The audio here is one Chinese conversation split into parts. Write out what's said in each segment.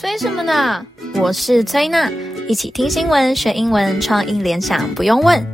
催什么呢？我是崔娜，一起听新闻学英文，创意联想不用问。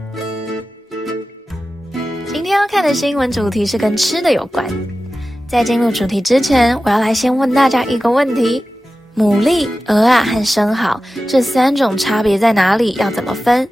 今天要看的新闻主题是跟吃的有关。在进入主题之前，我要来先问大家一个问题：牡蛎、鹅啊和生蚝这三种差别在哪里？要怎么分？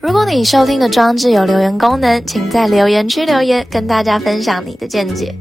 如果你收听的装置有留言功能，请在留言区留言，跟大家分享你的见解。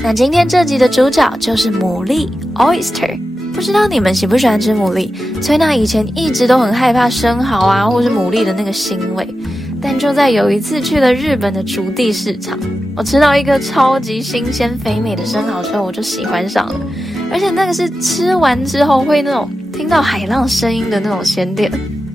那今天这集的主角就是牡蛎 （oyster）。不知道你们喜不喜欢吃牡蛎？崔娜以前一直都很害怕生蚝啊，或是牡蛎的那个腥味。但就在有一次去了日本的竹地市场，我吃到一个超级新鲜肥美的生蚝之后，我就喜欢上了。而且那个是吃完之后会那种听到海浪声音的那种鲜甜。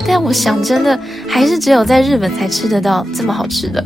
但我想真的还是只有在日本才吃得到这么好吃的。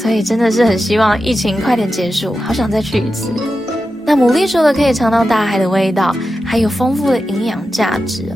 所以真的是很希望疫情快点结束，好想再去一次。那牡蛎除了可以尝到大海的味道，还有丰富的营养价值。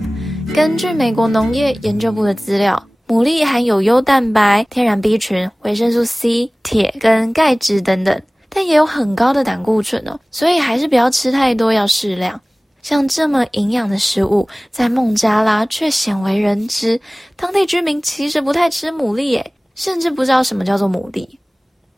根据美国农业研究部的资料，牡蛎含有优蛋白、天然 B 群、维生素 C、铁跟钙质等等，但也有很高的胆固醇哦，所以还是不要吃太多，要适量。像这么营养的食物，在孟加拉却鲜为人知，当地居民其实不太吃牡蛎耶，甚至不知道什么叫做牡蛎。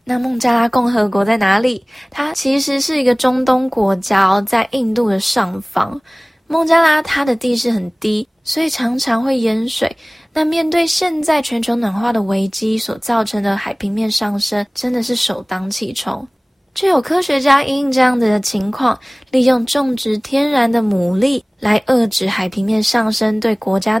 那孟加拉共和国在哪里？它其实是一个中东国家哦，在印度的上方。孟加拉它的地势很低，所以常常会淹水。那面对现在全球暖化的危机所造成的海平面上升，真的是首当其冲。就有科学家因这样的情况，利用种植天然的牡蛎来遏制海平面上升对国家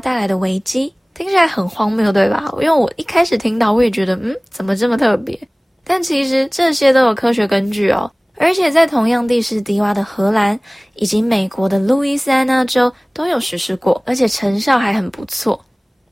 带来的危机。听起来很荒谬，对吧？因为我一开始听到，我也觉得，嗯，怎么这么特别？但其实这些都有科学根据哦，而且在同样地势低洼的荷兰以及美国的路易斯安那州都有实施过，而且成效还很不错。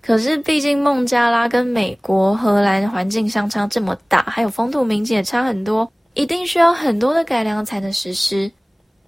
可是毕竟孟加拉跟美国、荷兰环境相差这么大，还有风土民情也差很多，一定需要很多的改良才能实施。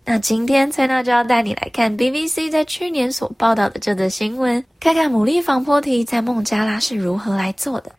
那今天蔡娜就要带你来看 BBC 在去年所报道的这则新闻，看看牡蛎防坡堤在孟加拉是如何来做的。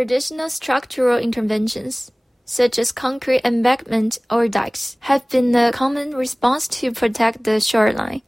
Traditional structural interventions, such as concrete embankment or dikes, have been a common response to protect the shoreline.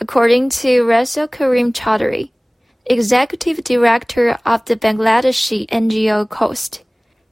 According to Rasul Karim Chaudhry, executive director of the Bangladeshi NGO Coast,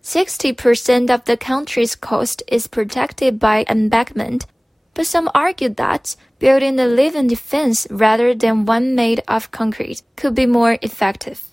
60% of the country's coast is protected by embankment, but some argue that building a living defense rather than one made of concrete could be more effective.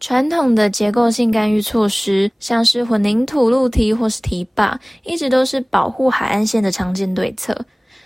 传统的结构性干预措施，像是混凝土路堤或是堤坝，一直都是保护海岸线的常见对策。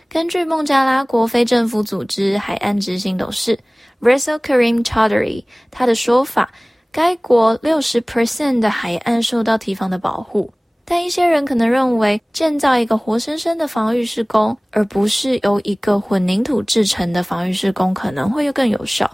根据孟加拉国非政府组织海岸执行董事 Rasel Karim Chaudhry 他的说法，该国六十 percent 的海岸受到堤防的保护，但一些人可能认为建造一个活生生的防御施工，而不是由一个混凝土制成的防御施工，可能会更有效。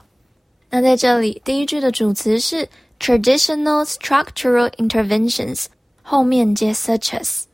那在这里，第一句的主词是 traditional structural interventions，后面接 such as，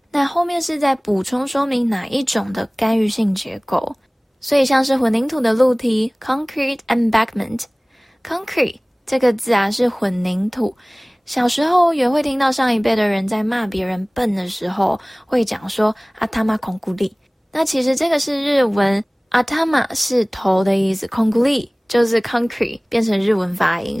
那后面是在补充说明哪一种的干预性结构，所以像是混凝土的路堤 concrete embankment，concrete 这个字啊是混凝土，小时候也会听到上一辈的人在骂别人笨的时候会讲说阿他妈孔古力，那其实这个是日文阿他妈是头的意思，孔古力。就是 concrete 变成日文发音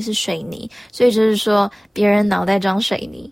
是水泥，所以就是说别人脑袋装水泥。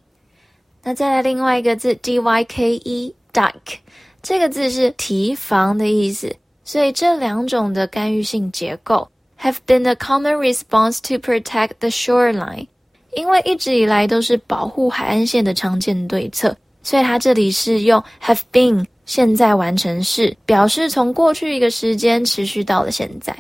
那再来另外一个字 d y k e dike，这个字是堤防的意思。所以这两种的干预性结构 have been a common response to protect the shoreline，因为一直以来都是保护海岸线的常见对策，所以它这里是用 have been 现在完成式，表示从过去一个时间持续到了现在。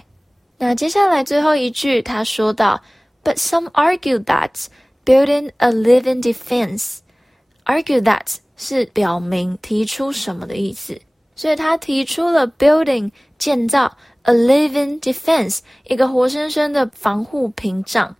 那接下来最后一句，他说到，But some argue that building a living defense，argue that 是表明提出什么的意思，所以他提出了 building 建造 a living defense 一个活生生的防护屏障，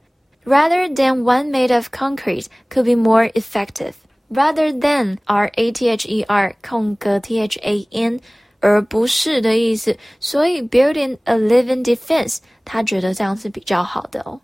rather than one made of concrete could be more effective。rather than r a t h e r 空格 t h a n。 而不是的意思，所以 building a living defense，他觉得这样是比较好的哦。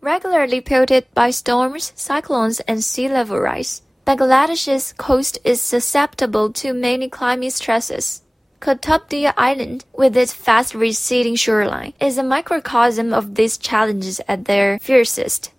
Regularly pelted by storms, cyclones, and sea level rise, Bangladesh's coast is susceptible to many climate stresses. Qutubdia Island, with its fast receding shoreline, is a microcosm of these challenges at their fiercest.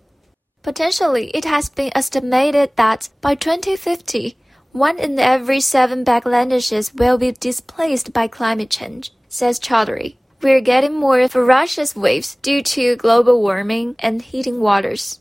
Potentially, it has been estimated that by 2050, one in every seven Bangladeshis will be displaced by climate change, says Chaudhary. We're getting more ferocious waves due to global warming and heating waters.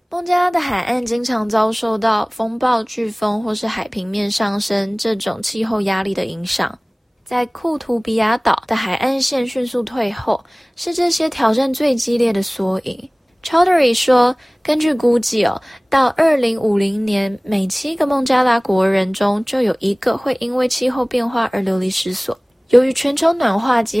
孟加拉的海岸经常遭受到风暴、飓风或是海平面上升这种气候压力的影响。在库图比亚岛的海岸线迅速退后，是这些挑战最激烈的缩影。 Chaudhary 说，根据估计哦，到二零五零年，每七个孟加拉国人中就有一个会因为气候变化而流离失所。由于全球暖化及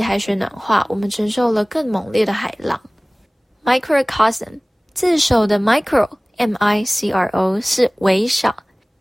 海水暖化，我们承受了更猛烈的海浪。Microcosm。自首的 micro，m i c r o 是微小。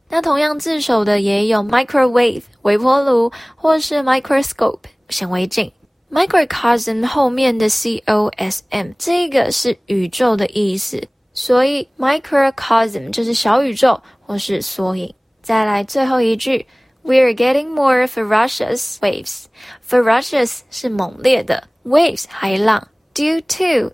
那同样自首的也有 microwave 微波炉，或是 microscope 显微镜。microcosm 后面的 c o s m 这个是宇宙的意思，所以 microcosm 就是小宇宙或是缩影。再来最后一句，We're getting more ferocious waves。ferocious 是猛烈的，waves 海浪。Due to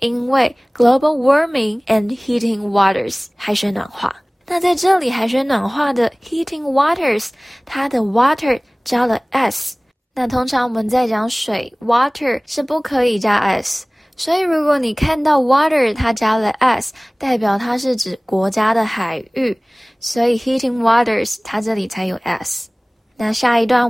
因为 global warming and heating waters 海水暖化，那在这里海水暖化的 heating waters 它的 water 加了 s， 那通常我们在讲水 water 是不可以加 s，所以如果你看到 water 它加了 s，代表它是指国家的海域，所以 heating waters 它这里才有 s。那下一段我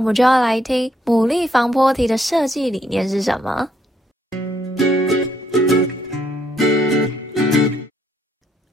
们就要来听牡蛎防波堤的设计理念是什么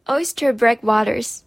？Oyster breakwaters.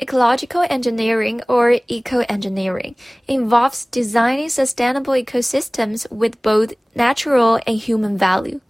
Ecological engineering or eco-engineering involves designing sustainable ecosystems with both natural and human value.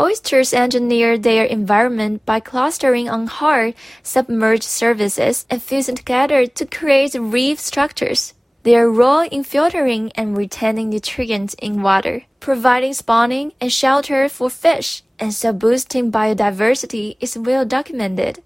Oysters engineer their environment by clustering on hard, submerged surfaces and fusing together to create reef structures. Their role in filtering and retaining nutrients in water, providing spawning and shelter for fish, and so boosting biodiversity is well documented.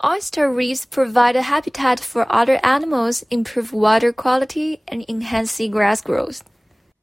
Oyster reefs provide a habitat for other animals, improve water quality, and enhance seagrass growth.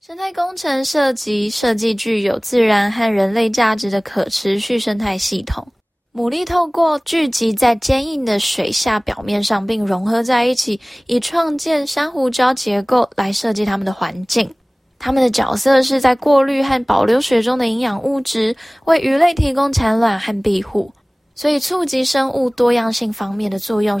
生态工程涉及设计具有自然和人类价值的可持续生态系统。牡蛎透过聚集在坚硬的水下表面上，并融合在一起，以创建珊瑚礁结构来设计它们的环境。它们的角色是在过滤和保留水中的营养物质，为鱼类提供产卵和庇护。所以，促进生物多样性方面的作用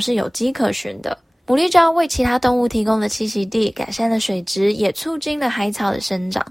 是有迹可循的。牡蛎礁为其他动物提供了栖息地，改善了水质，也促进了海草的生长。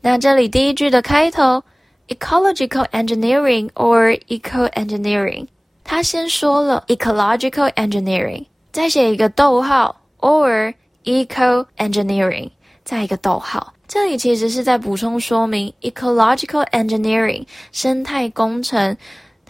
那这里第一句的开头，ecological engineering or eco-engineering，它先说了 ecological engineering，再写一个逗号，or eco-engineering，再一个逗号。这里其实是在补充说明 ecological engineering 生态工程。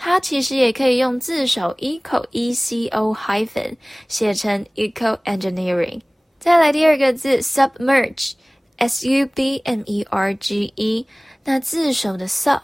它其实也可以用字首 eco e c o hyphen 写成 eco engineering。再来第二个字 submerge s u b m e r g e，那字首的 sub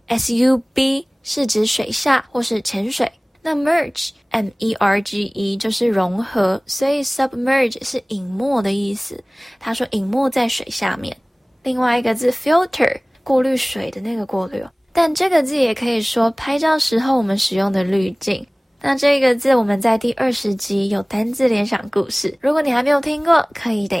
s u b 是指水下或是潜水，那 merge m e r g e 就是融合，所以 submerge 是隐没的意思。他说隐没在水下面。另外一个字 filter 过滤水的那个过滤哦。但这个字也可以说拍照时候我们使用的滤镜。那这个字我们在第二十集有单字联想故事，如果你还没有听过，可以等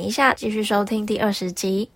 一下继续收听第二十集。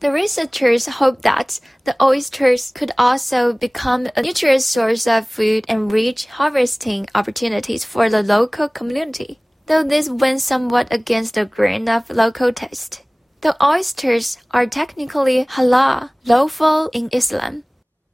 The researchers hope that the oysters could also become a nutritious source of food and rich harvesting opportunities for the local community, though this went somewhat against the grain of local taste. The oysters are technically halal, lawful in Islam.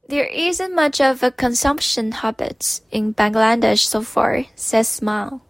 There isn't much of a consumption habit in Bangladesh so far, says Smile.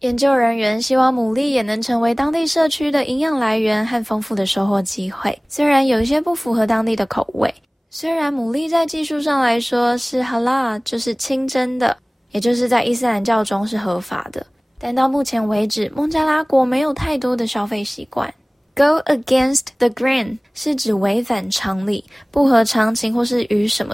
研究人员希望牡蛎也能成为当地社区的营养来源和丰富的收获机会。虽然有一些不符合当地的口味，虽然牡蛎在技术上来说是 halal，就是清真的，也就是在伊斯兰教中是合法的，但到目前为止，孟加拉国没有太多的消费习惯。 Go against the grain 是指违反常理、不合常情，或是与什么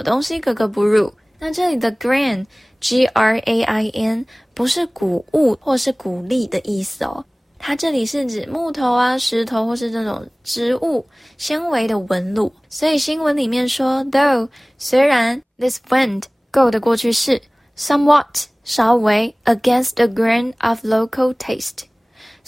东西格格不入。那这里的 grain G R A I N 不是谷物或是谷粒的意思哦，它这里是指木头啊、石头或是这种植物纤维的纹路。所以新闻里面说，though 虽然 this went go 的过去式 somewhat 稍微 against the grain of local taste，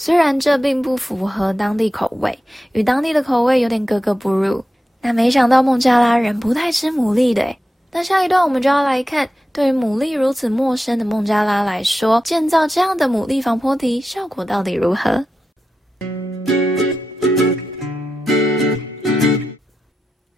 虽然这并不符合当地口味，与当地的口味有点格格不入。那没想到孟加拉人不太吃牡蛎的诶。那下一段我们就要来看，对于牡蛎如此陌生的孟加拉来说，建造这样的牡蛎防波堤效果到底如何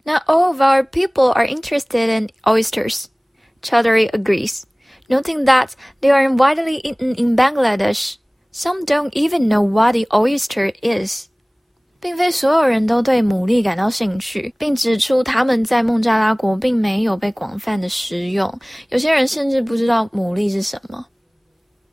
？Not all of our people are interested in oysters. Chaudhary agrees, noting that they are widely eaten in Bangladesh. Some don't even know what the oyster is. 并非所有人都对牡蛎感到兴趣，并指出他们在孟加拉国并没有被广泛的食用。有些人甚至不知道牡蛎是什么。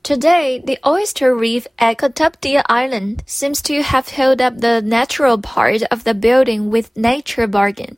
Today, the oyster reef at Kutubdia Island seems to have held up the natural part of the building with nature bargain,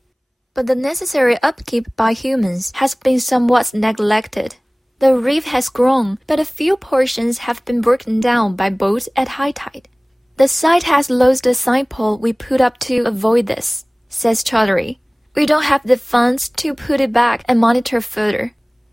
but the necessary upkeep by humans has been somewhat neglected. The reef has grown, but a few portions have been broken down by boats at high tide. The site has lost the signpole we put up to avoid this, says Chaudhary. We don't have the funds to put it back and monitor further.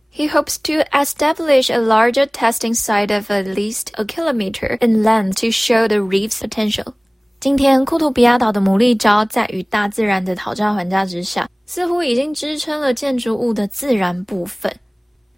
He hopes to establish a larger testing site of at least a kilometer in length to show the reef's potential. 今天，库图比亚岛的牡蛎礁在与大自然的讨价还价之下，似乎已经支撑了建筑物的自然部分，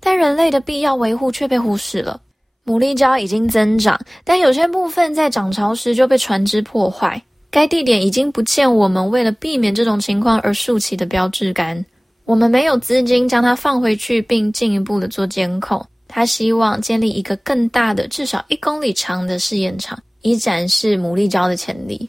但人类的必要维护却被忽视了。牡蛎礁已经增长，但有些部分在涨潮时就被船只破坏。该地点已经不见我们为了避免这种情况而竖起的标志杆。我们没有资金将它放回去，并进一步的做监控。他希望建立一个更大的，至少一公里长的试验场，以展示牡蛎礁的潜力。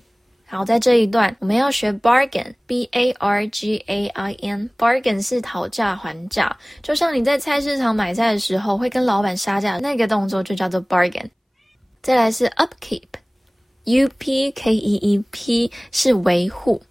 好，在这一段我们要学 bargain，b a r g a i n，bargain 是讨价还价，就像你在菜市场买菜的时候会跟老板杀价，那个动作就叫做 bargain。再来是 upkeep，u p k e e p 是维护。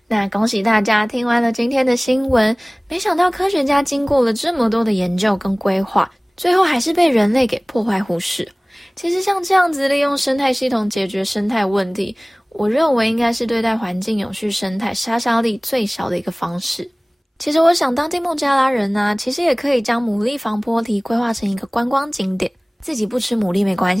那恭喜大家听完了今天的新闻，没想到科学家经过了这么多的研究跟规划，最后还是被人类给破坏忽视。其实像这样子利用生态系统解决生态问题。我认为应该是对待环境永续生态杀伤力最小的一个方式。其实我想，当地孟加拉人呢、啊，其实也可以将牡蛎防波堤规划成一个观光景点。自己不吃牡蛎没关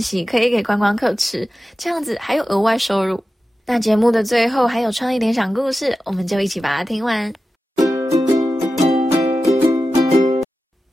系，可以给观光客吃，这样子还有额外收入。那节目的最后还有创意联想故事，我们就一起把它听完。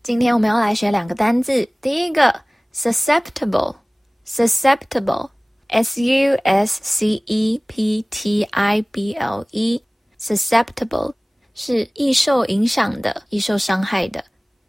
今天我们要来学两个单字，第一个 susceptible，susceptible。S U S C E P T I B L E，susceptible 是易受影响的、易受伤害的。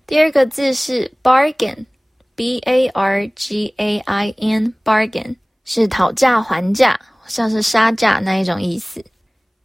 第二个字是 bargain，B A R G A I N，bargain 是讨价还价，像是杀价那一种意思。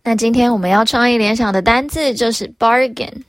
那今天我们要创意联想的单字就是 bargain。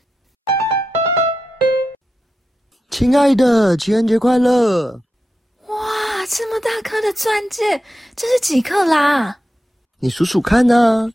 亲爱的，情人节快乐！这么大颗的钻戒，这是几克拉？你数数看呢？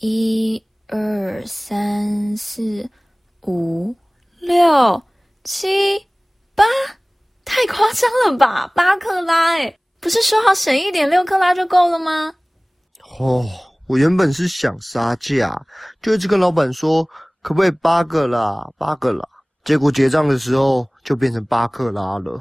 一、二、三、四、五、六、七、八，太夸张了吧？八克拉诶，不是说好省一点，六克拉就够了吗？哦，我原本是想杀价，就一直跟老板说可不可以八个啦，八个啦，结果结账的时候就变成八克拉了。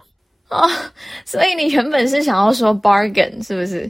哦，所以你原本是想要说 bargain 是不是？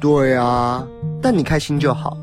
对啊，但你开心就好。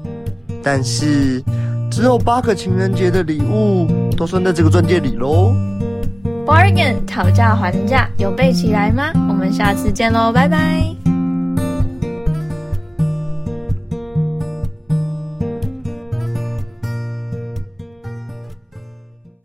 但是只有八个情人节的礼物都算在这个钻戒里喽。bargain 讨价还价有背起来吗？我们下次见喽，拜拜。